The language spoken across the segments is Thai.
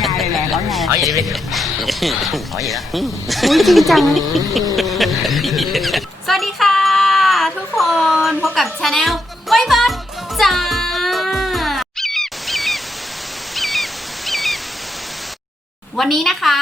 ใหญ่เลยเขาใหญ่ hỏi gì đi hỏi gì đó อุ้ยจริงจัง สวัสดีค่ะ ทุกคนพบกับชาแนลไวบัสจ้า วันนี้นะคะ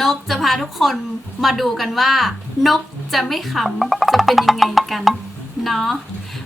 นกจะพาทุกคนมาดูกันว่า นกจะไม่ขำจะเป็นยังไงกัน เนาะ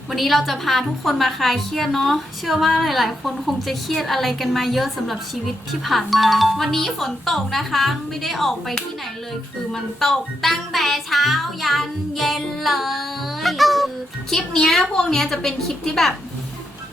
วันนี้เราจะพาทุกคนมาคลายเครียดเนาะเชื่อว่าหลาย ๆ คนคงจะเครียดอะไรกันมาเยอะสำหรับชีวิตที่ผ่านมา วันนี้ฝนตกนะคะ ไม่ได้ออกไปที่ไหนเลย คือมันตกตั้งแต่เช้ายันเย็นเลยคือคลิปเนี้ยพวกเนี้ยจะเป็นคลิปที่แบบ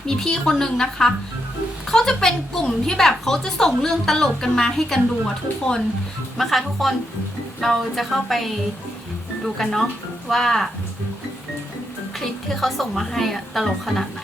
มีพี่คนหนึ่งนะคะ เขาจะเป็นกลุ่มที่แบบเขาจะส่งเรื่องตลกกันมาให้กันดูอะทุกคนมาค่ะทุกคนเราจะเข้าไปดูกันเนาะว่า คลิปที่เขาส่งมาให้อะตลกขนาดไหน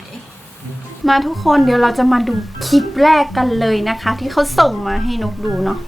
มาทุกคนเดี๋ยวเราจะมาดูคลิปแรกกันเลยนะคะ ที่เขาส่งมาให้นกดูเนาะ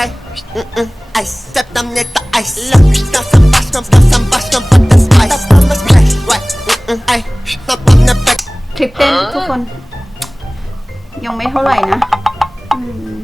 Ay, mm, mm, ay, step them net the ice. Look, stop some bash, some bash, some bash, some but the spice. Stop the play, right? Mm, mm, ay, stop on the back. คลิปเต้นทุกคน ยังไม่เท่าไหร่นะอืม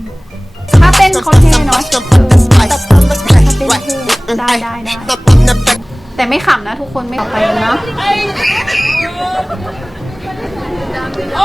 ถ้าเต้น Some เขา bash, เท่ some เนาะ bash, some but the spice. Stop the play, ถ้าเต้น right? เท่ Mm, mm, ได้ ay, ได้ได้ stop on the back. แต่ไม่ขำนะทุกคนไม่ต่อไปเนาะ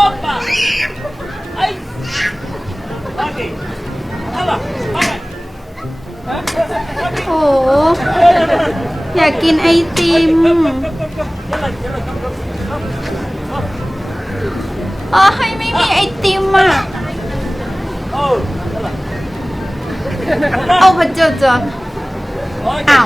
Opa! Ay! Okay. Hala. Okay. โอ้โหอยากกินไอติมเออให้ไม่มีไอติมอะ Oh. เอาพระเจ้าจอนอ้าว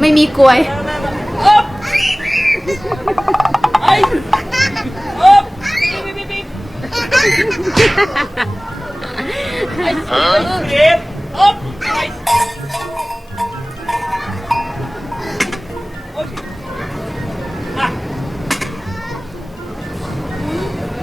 ไม่มีกล้วย Up! Ai! Up! Bip, bip, bip. Ai, esquerda! Up! Ai!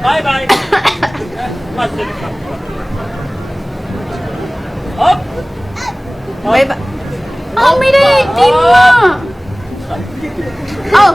Bye bye. Up. Bye bye. Oh, mira, Timma. อาไม่ได้ไอติมอะเอา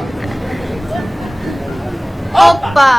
โอปะ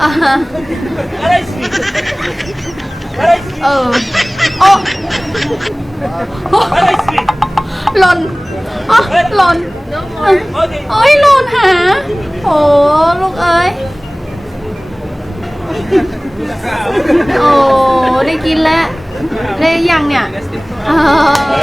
อะ Very sweet. Very sweet. เออโอ้ Very sweet. หล่นอ๋อหล่น Okay. โอ้ยหล่นหาโอ้ลูกเอ้ยโอ้ได้กินแล้วได้ยังเนี่ยเออ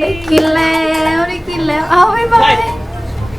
ได้กินแล้วได้ กินแล้ว เอาไปไป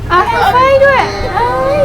เอาให้ไฟด้วยเอ้ย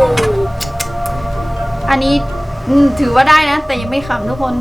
อันนี้อืมถือว่าได้นะ แต่ยังไม่ขำทุกคน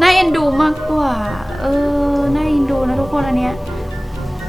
น่าเอ็นดูมากกว่า เออ น่าเอ็นดูนะทุกคนอันเนี้ย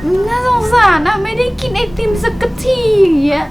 อืมน่าสงสารนะไม่ได้กินไอติมสักทีอย่างเงี้ย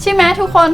ใช่ไหมทุกคน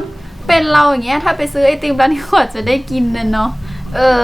เป็นเราอย่างเงี้ย ถ้าไปซื้อไอติมร้านนี้กว่าจะได้กินน่ะเนาะเออ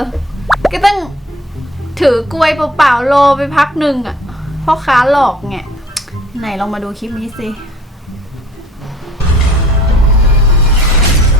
ก็ต้องถือกล้วยเปล่าๆโลไปพักหนึ่งอะพ่อค้าหลอกไง ไหนลองมาดูคลิปนี้สิ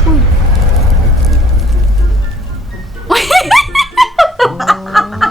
อุ๊ย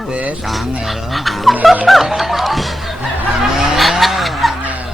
Wes angel, angel. Angel, angel.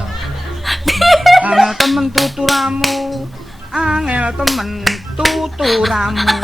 Angel temen tuturamu. Angel temen tuturamu.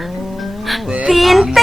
Oh, wes Pintit. angel,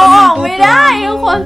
เอาออกไม่ได้ทุกคน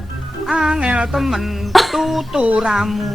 angel. Angel temen tuturamu.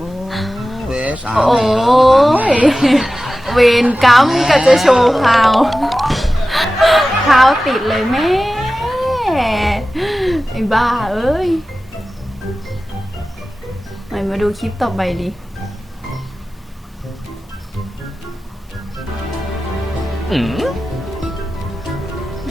Oh, wes โอ้ angel, ย angel. เวรกรรมก็จะโชว์พาวเท้าติดเลยแม่ไอ้บ้าเอ้ยไหนมาดูคลิปต่อไปดิ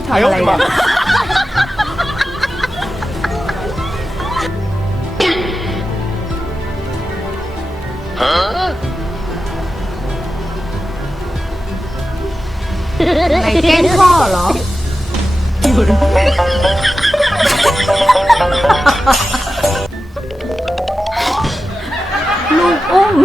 ทำอะไร ไหนแกล้งพ่อเหรอ ลูกอุ้ม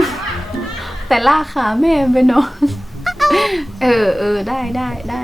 แต่ลากขาแม่ไปนอนเออเออได้ได้ได้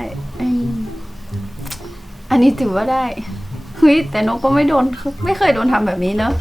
อันนี้ถือว่าได้เฮ้ยแต่นกก็ไม่โดนไม่เคยโดนทำแบบนี้เนอะ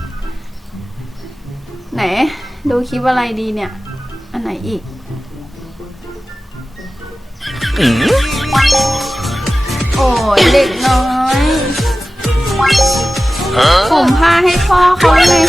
ไหน ดูคลิปอะไรดีเนี่ย อันไหนอีก โอ้ยเด็กน้อยผมผ้าให้พ่อเขาเลย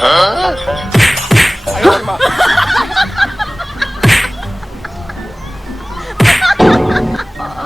เอออุ้ย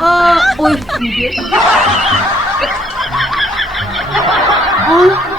อ๋อถีบโบ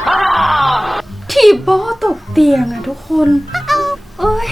ตกเตียงอะทุกคน เอ้ย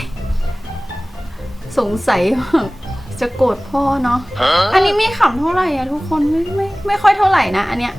สงสัยว่าจะโกรธพ่อเนาะ อันนี้ไม่ขำเท่าไหร่อะทุกคนไม่ไม่ไม่ค่อยเท่าไหร่นะอันเนี้ย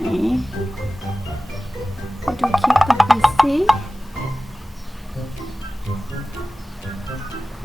ไหนไปดูคลิปต่อไปสิ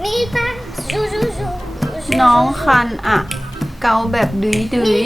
Mita, ju, ju, ju, ju, น้องคันอะเกาแบบดุยดุย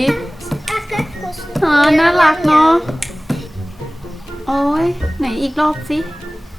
Akakos. เออน่ารักเนาะ โอ้ยไหนอีกรอบสิ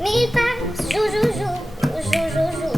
Mita, ju, ju, ju, ju, ju, ju.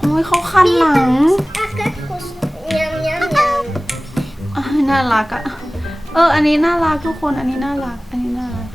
โอ้ยเขาคันหลัง Akakos. Miam, miam, miam. อะน่ารักอะเออ อันนี้น่ารักทุกคน อันนี้น่ารัก อันนี้น่ารัก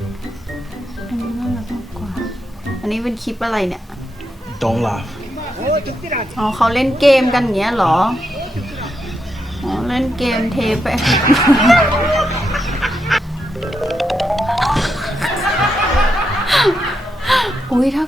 อันนี้น่ารักมากกว่า อันนี้เป็นคลิปอะไรเนี่ย Don't laugh. อ๋อเขาเล่นเกมกันอย่างเงี้ยเหรอ อ๋อเล่นเกมเทไป อุ้ยถ้า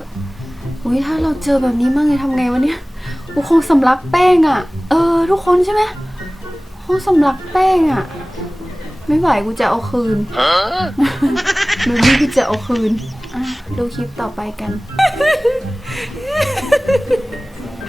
อุ้ยถ้าเราเจอแบบนี้มั่งไงทำไงวะเนี่ยกูคงสำลักแป้งอะ่ะ เออ ทุกคนใช่ไหมคงสำลักแป้งอะ่ะ ไม่ไหวกูจะเอาคืนหนูนี่กูจะเอาคืนอะดูคลิปต่อไปกัน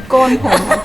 โกนผมเหรอ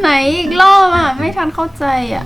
ไหนอีกรอบอะ ไม่ทันเข้าใจอะ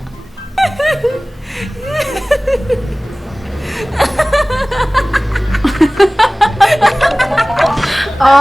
อ๋อ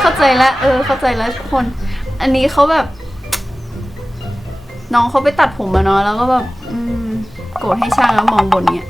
เข้าใจแล้วเออ เข้าใจแล้วทุกคน อันนี้เขาแบบ น้องเขาไปตัดผมมาเนาะแล้วก็แบบอืมโกรธให้ช่างแล้วมองบนเงี้ย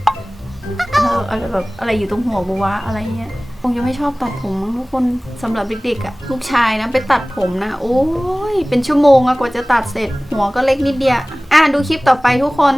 เอออะไรแบบอะไรอยู่ตรงหัวกูวะอะไรเงี้ยคงจะไม่ชอบตัดผมมั้งทุกคนสำหรับเด็กๆอะ่ะ ลูกชายนะไปตัดผมนะ โอ้ยเป็นชั่วโมงอะกว่าจะตัดเสร็จ หัวก็เล็กนิดเดียว อะดูคลิปต่อไปทุกคน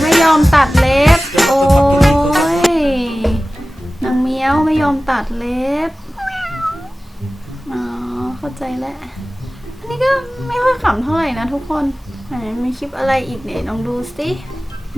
ไม่ยอมตัดเล็บ โอ้ยนางเมียวไม่ยอมตัดเล็บอ๋อเข้าใจแล้ว อันนี้ก็ไม่ค่อยขำเท่าไหร่นะทุกคนไหนมีคลิปอะไรอีกเนี่ยลองดูสิ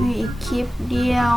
มีอีกคลิปเดียว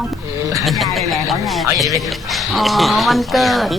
Hỏi gì đi อ๋อวันเกิด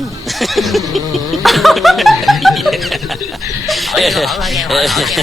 Hỏi gì hỏi hỏi nghe hỏi hỏi nghe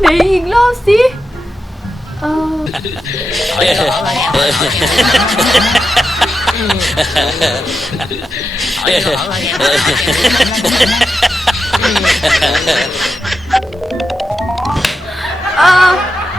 ไหนอีกรอบสิ เออ Hỏi gì hỏi hỏi nghe hỏi hỏi nghe Hỏi gì hỏi hỏi nghe hỏi hỏi nghe เออ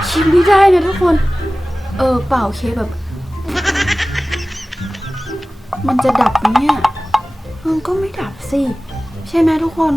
คิดไม่ได้นะทุกคน เออเป่าเค้กแบบ มันจะดับไหมเนี่ยมันก็ไม่ดับสิ ใช่ไหมทุกคน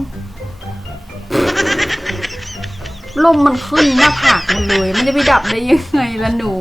ลมมันขึ้นหน้าผากมันเลย มันจะไปดับได้ยังไงล่ะหนู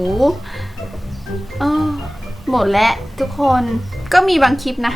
เออหมดแล้วทุกคนก็มีบางคลิปนะ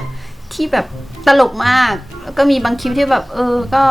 ที่แบบตลกมาก แล้วก็มีบางคลิปที่แบบ เออก็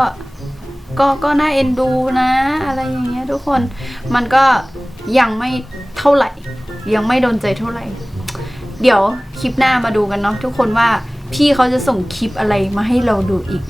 ก็ก็น่าเอ็นดูนะ อะไรอย่างเงี้ยทุกคนมันก็ยังไม่เท่าไหร่ ยังไม่โดนใจเท่าไหร่ เดี๋ยวคลิปหน้ามาดูกันเนาะทุกคนว่าพี่เขาจะส่งคลิปอะไรมาให้เราดูอีก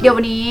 เดี๋ยววันนี้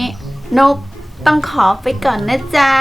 นกต้องขอไปก่อนนะจ๊ะ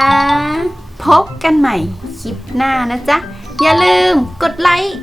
พบกันใหม่คลิปหน้านะจ๊ะ อย่าลืมกดไลค์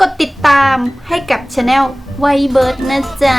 กดติดตามให้กับช anel ไวเบิร์ดนะจ๊ะ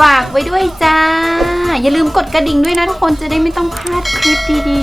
ฝากไว้ด้วยจ้า อย่าลืมกดกระดิ่งด้วยนะทุกคนจะได้ไม่ต้องพลาดคลิปดี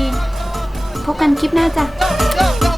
ๆ พบกันคลิปหน้าจ้ะ Go, go.